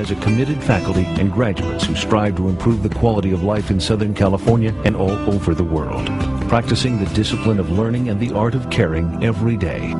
has a committed faculty and graduates who strive to improve the quality of life in Southern California and all over the world, practicing the discipline of learning and the art of caring every day.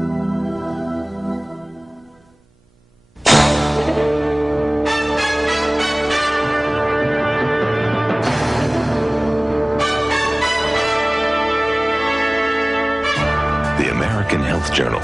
The American Health Journal,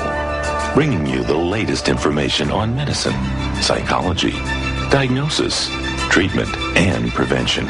bringing you the latest information on medicine, psychology, diagnosis, treatment, and prevention.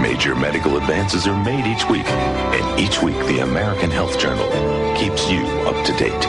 Major medical advances are made each week, and each week the American Health Journal keeps you up to date.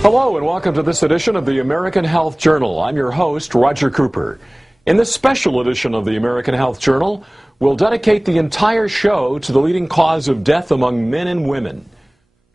Hello, and welcome to this edition of the American Health Journal. I'm your host, Roger Cooper. In this special edition of the American Health Journal, we'll dedicate the entire show to the leading cause of death among men and women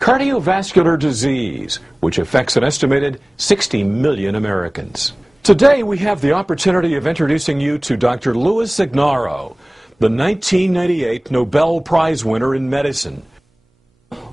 cardiovascular disease, which affects an estimated 60 million Americans. Today, we have the opportunity of introducing you to Dr. Louis Ignarro, the 1998 Nobel Prize winner in medicine.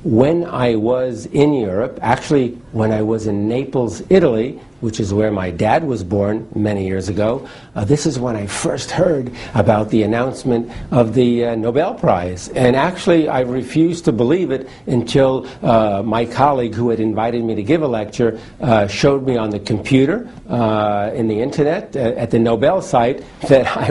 When I was in Europe, actually, when I was in Naples, Italy, which is where my dad was born many years ago, uh, this is when I first heard about the announcement of the uh, Nobel Prize. And actually, I refused to believe it until uh, my colleague who had invited me to give a lecture uh, showed me on the computer, uh, in the internet, uh, at the Nobel site, that I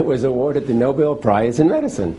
was awarded the Nobel Prize in Medicine.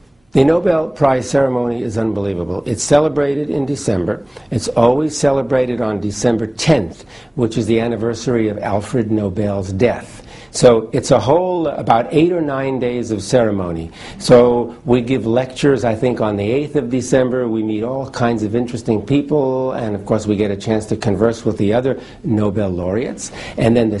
The Nobel Prize ceremony is unbelievable. It's celebrated in December. It's always celebrated on December 10th, which is the anniversary of Alfred Nobel's death. So it's a whole about eight or nine days of ceremony. So we give lectures, I think, on the 8th of December. We meet all kinds of interesting people, and of course, we get a chance to converse with the other Nobel laureates. And then the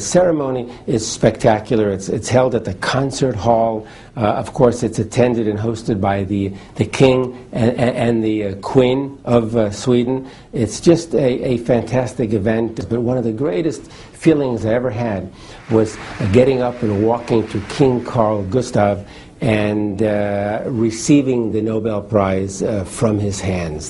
ceremony is spectacular. It's, it's held at the concert hall. Uh, of course, it's attended and hosted by the, the king and, and the uh, queen of uh, Sweden. It's just a, a fantastic event, but one of the greatest feelings I ever had was getting up and walking to King Carl Gustav and uh, receiving the Nobel Prize from his hands.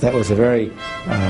That was a very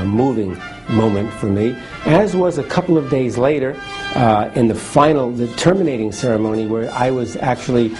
moving moment for me, as was a couple of days later uh, in the final, the terminating ceremony, where I was actually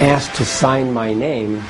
asked to sign my name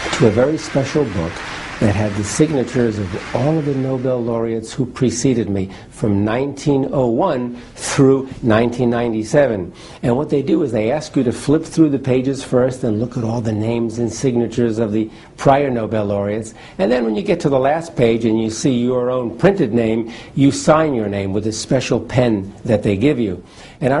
to a very special book that had the signatures of all of the Nobel laureates who preceded me from 1901 through 1997. And what they do is they ask you to flip through the pages first and look at all the names and signatures of the prior Nobel laureates. And then when you get to the last page and you see your own printed name, you sign your name with a special pen that they give you. And I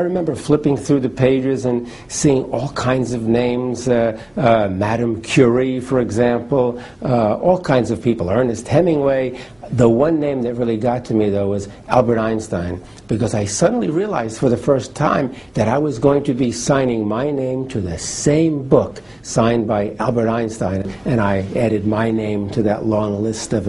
remember flipping through the pages and seeing all kinds of names, uh, uh, Madame Curie, for example, uh, all kinds of people, Ernest Hemingway. The one name that really got to me, though, was Albert Einstein, because I suddenly realized for the first time that I was going to be signing my name to the same book signed by Albert Einstein, and I added my name to that long list of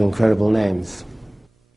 incredible names.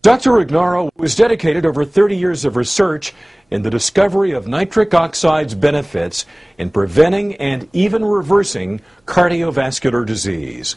Dr. Ignarro was dedicated over 30 years of research in the discovery of nitric oxide's benefits in preventing and even reversing cardiovascular disease.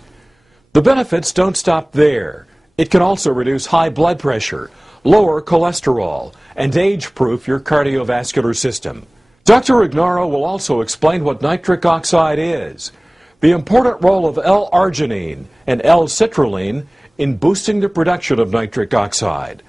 The benefits don't stop there. It can also reduce high blood pressure, lower cholesterol, and age-proof your cardiovascular system. Dr. Ignarro will also explain what nitric oxide is, the important role of L-arginine and L-citrulline in boosting the production of nitric oxide,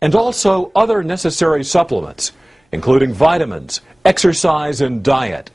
and also other necessary supplements, including vitamins, exercise, and diet,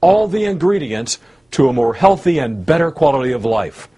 all the ingredients to a more healthy and better quality of life.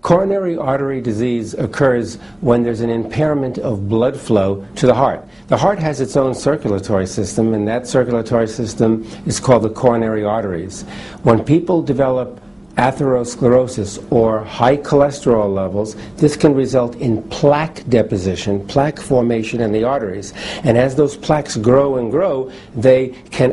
Coronary artery disease occurs when there's an impairment of blood flow to the heart. The heart has its own circulatory system, and that circulatory system is called the coronary arteries. When people develop atherosclerosis or high cholesterol levels, this can result in plaque deposition, plaque formation in the arteries. And as those plaques grow and grow, they can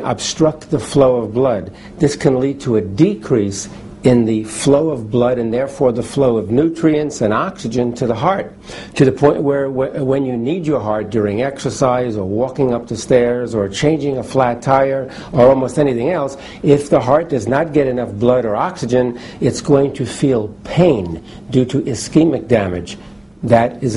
obstruct the flow of blood. This can lead to a decrease in the flow of blood and therefore the flow of nutrients and oxygen to the heart to the point where when you need your heart during exercise or walking up the stairs or changing a flat tire or almost anything else if the heart does not get enough blood or oxygen it's going to feel pain due to ischemic damage. That is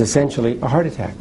essentially a heart attack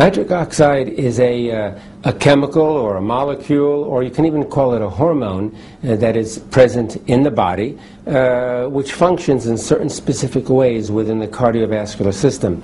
Nitric oxide is a, uh, a chemical or a molecule, or you can even call it a hormone uh, that is present in the body, uh, which functions in certain specific ways within the cardiovascular system.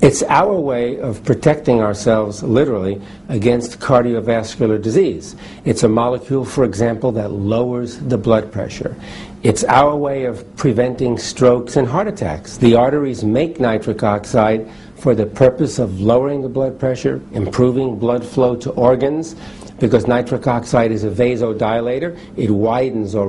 It's our way of protecting ourselves, literally, against cardiovascular disease. It's a molecule, for example, that lowers the blood pressure. It's our way of preventing strokes and heart attacks. The arteries make nitric oxide for the purpose of lowering the blood pressure, improving blood flow to organs, because nitric oxide is a vasodilator. It widens or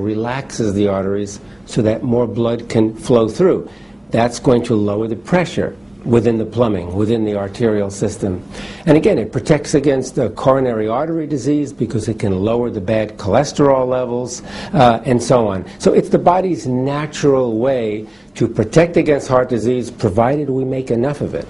relaxes the arteries so that more blood can flow through. That's going to lower the pressure within the plumbing, within the arterial system. And again, it protects against uh, coronary artery disease because it can lower the bad cholesterol levels uh, and so on. So it's the body's natural way to protect against heart disease provided we make enough of it.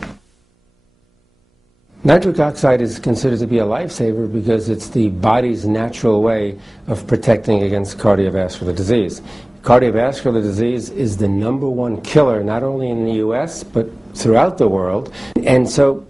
Nitric oxide is considered to be a lifesaver because it's the body's natural way of protecting against cardiovascular disease. Cardiovascular disease is the number one killer, not only in the US, but throughout the world. And so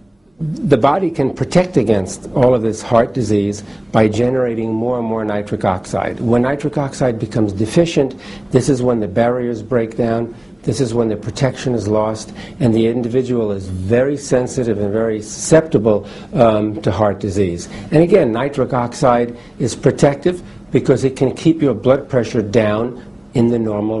the body can protect against all of this heart disease by generating more and more nitric oxide. When nitric oxide becomes deficient, this is when the barriers break down, this is when the protection is lost, and the individual is very sensitive and very susceptible um, to heart disease. And again, nitric oxide is protective because it can keep your blood pressure down in the normal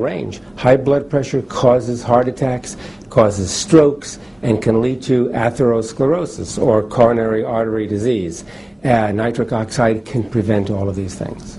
range. High blood pressure causes heart attacks, causes strokes, and can lead to atherosclerosis or coronary artery disease. Uh, nitric oxide can prevent all of these things.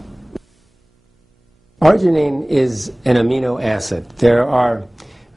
Arginine is an amino acid. There are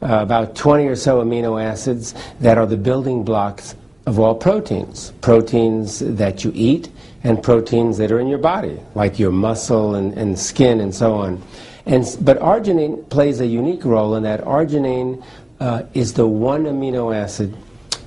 uh, about 20 or so amino acids that are the building blocks of all proteins. Proteins that you eat and proteins that are in your body, like your muscle and, and skin and so on. And, but arginine plays a unique role in that arginine uh, is the one amino acid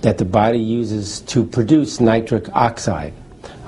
that the body uses to produce nitric oxide.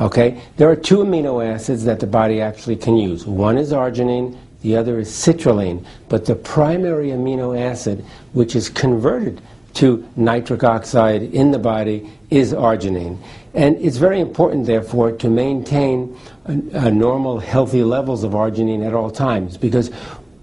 Okay? There are two amino acids that the body actually can use. One is arginine, the other is citrulline. But the primary amino acid, which is converted to nitric oxide in the body, is arginine. And it's very important, therefore, to maintain a, a normal, healthy levels of arginine at all times because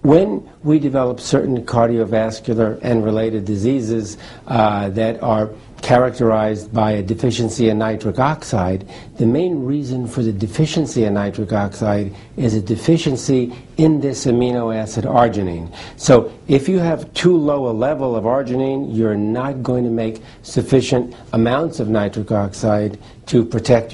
when we develop certain cardiovascular and related diseases uh, that are characterized by a deficiency in nitric oxide, the main reason for the deficiency in nitric oxide is a deficiency in this amino acid arginine. So if you have too low a level of arginine, you're not going to make sufficient amounts of nitric oxide to protect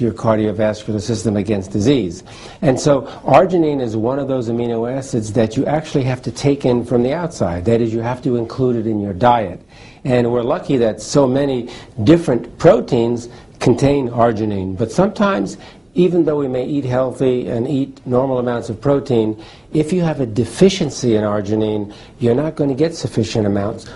your cardiovascular system against disease. And so arginine is one of those amino acids that you actually have to take in from the outside. That is, you have to include it in your diet. And we're lucky that so many different proteins contain arginine. But sometimes, even though we may eat healthy and eat normal amounts of protein, if you have a deficiency in arginine, you're not going to get sufficient amounts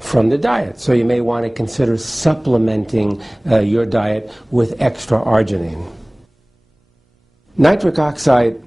from the diet. So you may want to consider supplementing uh, your diet with extra arginine. Nitric oxide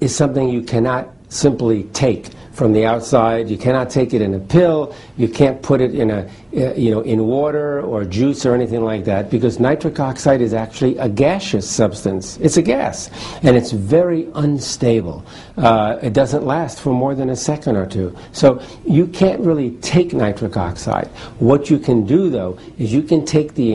is something you cannot simply take from the outside. You cannot take it in a pill. You can't put it in a, uh, you know, in water or juice or anything like that because nitric oxide is actually a gaseous substance. It's a gas, and it's very unstable. Uh, it doesn't last for more than a second or two. So you can't really take nitric oxide. What you can do, though, is you can take the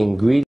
ingredient